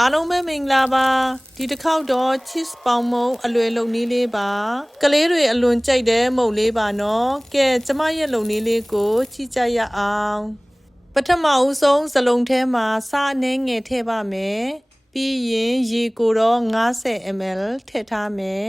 အားလုံးပဲမင်္ဂလာပါဒီတစ်ခေါက်တော့ cheese ပေါင်မုံအလွယ်လုံနည်းလေးပါကလေးတွေအလွန်ကြိုက်တဲ့မုံလေးပါနော်ကဲကျမရဲ့လုံနည်းလေးကိုကြည့်ကြရအောင်ပထမဦးဆုံးစလုံးထဲမှာစားအနှဲငယ်ထည့်ပါမယ်ပြီးရင်ရေကိုတော့ 50ml ထည့်ထားမယ်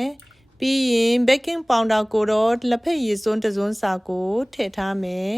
ပြီးရင် baking powder ကိုတော့လက်ဖက်ရည်စွန်းတစ်စွန်းစာကိုထည့်ထားမယ်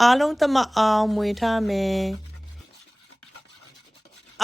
အားလုံးသမအောင်မွေထားမယ်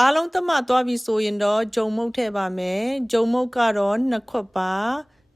အားလုံးသမသွားပြီဆိုရင်တော့ဂျုံမုတ်ထည့်ပါမယ်ဂျုံမုတ်ကတော့နှစ်ခွက်ပါ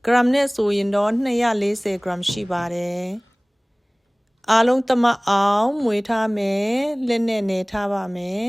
ဂရမ်နဲ့ဆိုရင်တော့240ဂရမ်ရှိပါတယ်အားလုံးသမအောင်မွေထားမယ်လက်နဲ့နေထားပါမယ်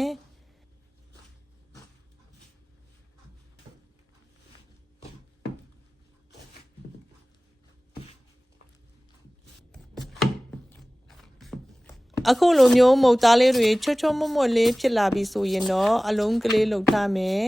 အခုလိုမျိုးမုတ်သားလေးတွေချွတ်ချွတ်မွတ်မွတ်လေးဖြစ်လာပြီဆိုရင်တော့အလုံးကလေးလှုပ်ထားမယ်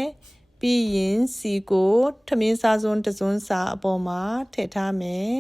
ပြီးရင်စီကိုထမင်းစားစွန်းတစ်စွန်းစာအပေါ်မှာထည့်ထားမယ်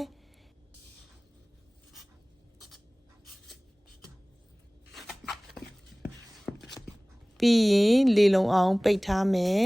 ပြီးရင်လေလုံအောင်ပိတ်ထားမယ်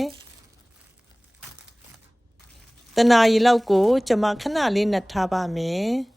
တနာရီလောက်ကို ကျွန်မခဏလေးနှက်ထားပါမယ်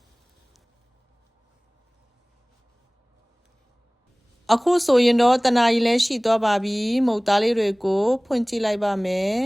အခုဆိုရင်တော့တနာရီလည်းရှိသွားပါပြီမုတ်သားလေးတွေကိုဖွင့်ကြည့်လိုက်ပါမယ်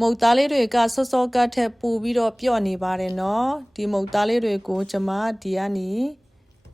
မုတ်သားလေးတွေကစောစောကထက်ပူပြီးတော့ပြော့နေပါတယ်နော်ဒီမုတ်သားလေးတွေကိုကျွန်မဒီကနေ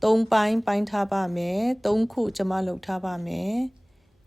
၃ပိုင်းပိုင်းထားပါမယ်၃ခုကျွန်မလှုပ်ထားပါမယ်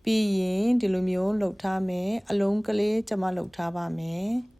ပြီးရင်ဒီလိုမျိုးလှုပ်ထားမယ်အလုံးကလေးကျွန်မလှုပ်ထားပါမယ်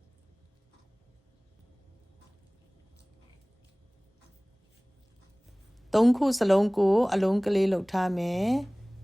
သုံးခုစလုံးကိုအလုံးကလေးလှုပ်ထားမယ်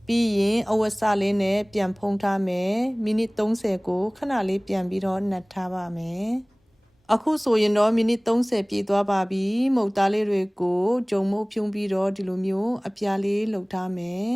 ပြီးရင်အဝတ်စလေးနဲ့ပြန်ဖုံးထားမယ်မိနစ်30ကိုခဏလေးပြန်ပြီးတော့နှက်ထားပါမယ်အခုဆိုရင်တော့မိနစ်30ပြည့်သွားပါပြီမုတ်သားလေးတွေကိုဂျုံမုတ်ဖြုံးပြီးတော့ဒီလိုမျိုးအပြားလေးလှုပ်ထားမယ်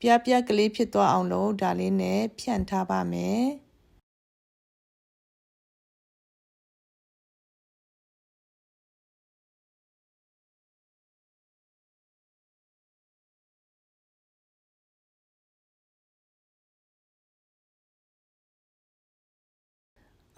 ပြပြကလေးဖြစ်သွားအောင်လို့ဒါလေးနဲ့ဖြန့်ထားပါမယ်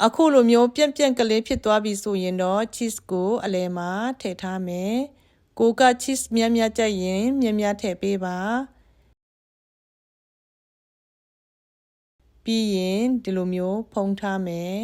အခုလိုမျိုးပြန့်ပြန့်ကလေးဖြစ်သွားပြီဆိုရင်တော့ cheese ကိုအလဲမှာထည့်ထားမယ်ကိုက cheese များများကြိုက်ရင်များများထည့်ပေးပါပြီးရင်ဒီလိုမျိုးဖုံးထားမယ်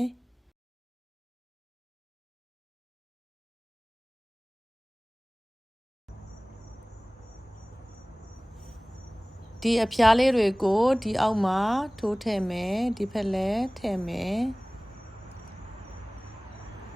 ဒီအဖျားလေးတွေကိုဒီအောက်မှာထိုးထည့်မယ်ဒီဖက်လည်းထည့်မယ်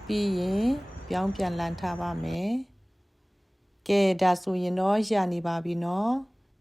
ပြီးရင်ပြောင်းပြန်လန်ထားပါမယ်ကဲဒါဆိုရင်တော့ရနေပါပြီနော်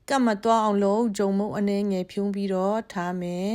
ကတ်မသွားအောင်လို့ဂျုံမုံအနေငယ်ဖြုံးပြီးတော့ထားမယ်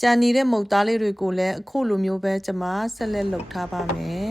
ကြံနေတဲ့မုတ်သားလေးတွေကိုလည်းအခုလိုမျိုးပဲကျွန်မဆက်လက်လုပ်ထားပါမယ်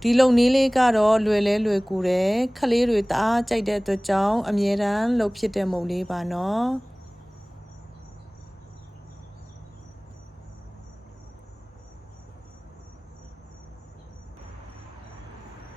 ဒီလုံနည်းလေးကတော့လွယ်လဲလွယ်ကူတယ်ခလေးတွေတအားကြိုက်တဲ့အတွက်ကြောင့်အမြဲတမ်းလှုပ်ဖြစ်တဲ့မုံလေးပါနော်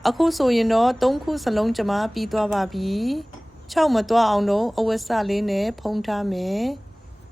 အခုဆိုရင်တော့၃ခုစလုံးကျမပြီးသွားပါပြီ6မသွားအောင်တော့အဝတ်စလေးနဲ့ဖုံးထားမယ်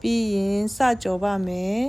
ပြီးရင်စကြော်ပါမယ်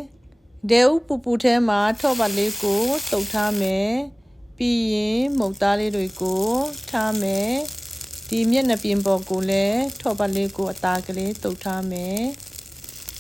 ဒဲဥပူပူထဲမှာထော့ပါလေးကိုတုပ်ထားမယ်ပြီးရင်မုတ်သားလေးတွေကိုထားမယ်ဒီမျက်နှာပြင်ပေါ်ကိုလည်းထော့ပါလေးကိုအသားကလေးတုပ်ထားမယ်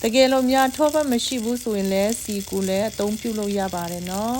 တကယ်လို့များထော့ပါမရှိဘူးဆိုရင်လည်းစီကိုလည်းအသုံးပြုလို့ရပါတယ်နော်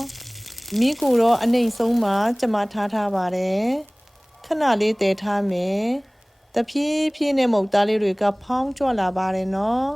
မိကိုတော့အနှိမ်ဆုံးမှာကျမထားထားပါတယ်ခဏလေးတည်ထားမယ်တဖြည်းဖြည်းနဲ့မုတ်သားလေးတွေကဖောင်းကြွလာပါတယ်နော်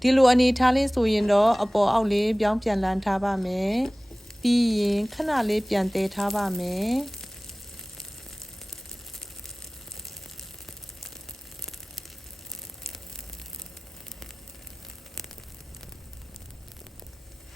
ဒီလိုအနေထားလေးဆိုရင်တော့အပေါ်အောက်လေးပြောင်းပြန်လန်းထားပါမယ်ပြီးရင်ခဏလေးပြန်တည်ထားပါမယ်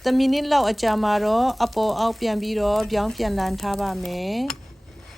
တမီနစ်လောက်အကြာမှာတော့အပေါ်အောက်ပြန်ပြီးတော့ပြောင်းပြန်လန်းထားပါမယ်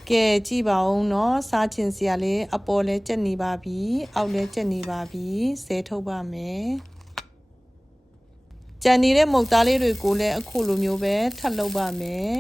ကဲကြည့်ပါဦးเนาะစားချင်စရာလေးအပေါ်လဲကျက်နေပါပြီအောက်လဲကျက်နေပါပြီဆဲထုတ်ပါမယ်ကြံနေတဲ့မုတ်သားလေးတွေကိုလည်းအခုလိုမျိုးပဲထပ်လုပ်ပါမယ်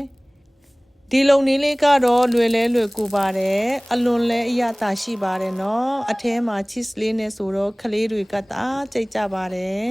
ဒီလုံနည်းလေးကတော့လွယ်လဲလွယ်ကူပါတယ်အလွန်လဲအရသာရှိပါတယ်เนาะအထဲမှာ cheese လေးနဲ့ဆိုတော့ကလေးတွေကတအားကြိတ်ကြပါတယ်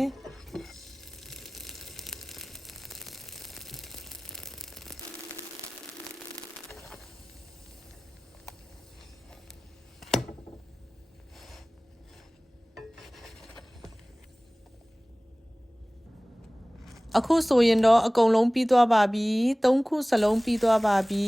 အခုဆိုရင်တော့အကုန်လုံးပြီးသွားပါပြီသုံးခုစလုံးပြီးသွားပါပြီ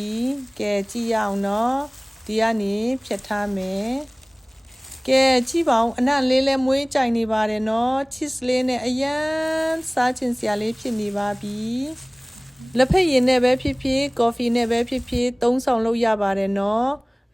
ကဲကြည့်ရအောင်နော်ဒီကနေဖြတ်ထားမယ်ကဲကြည့်ပါဦးအနံ့လေးလဲမွေးကြိုင်နေပါတယ်နော် cheese လေးနဲ့အရန်စားချင်စရာလေးဖြစ်နေပါပြီလက်ဖက်ရည်နဲ့ပဲဖြစ်ဖြစ်ကော်ဖီနဲ့ပဲဖြစ်ဖြစ်သုံးဆောင်လို့ရပါတယ်နော်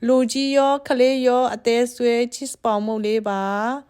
လူကြီးရောခလေးရောအသေးဆွဲ cheese ပေါင်မုတ်လေးပါ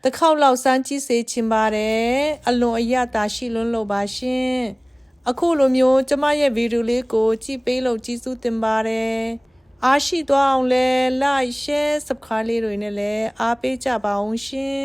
တစ်ခေါက်လောက်စမ်းကြည့်စေချင်ပါတယ်အလွန်အရသာရှိလွန်းလို့ပါရှင်အခုလိုမျိုးကျမရဲ့ဗီဒီယိုလေးကိုကြည့်ပေးလို့ကျေးဇူးတင်ပါတယ်အားရှိသွားအောင်လဲ like share subscribe လေးတွေနဲ့လည်းအားပေးကြပါအောင်ရှင်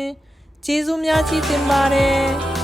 ကျေးဇူးများကြီးတင်ပါတယ်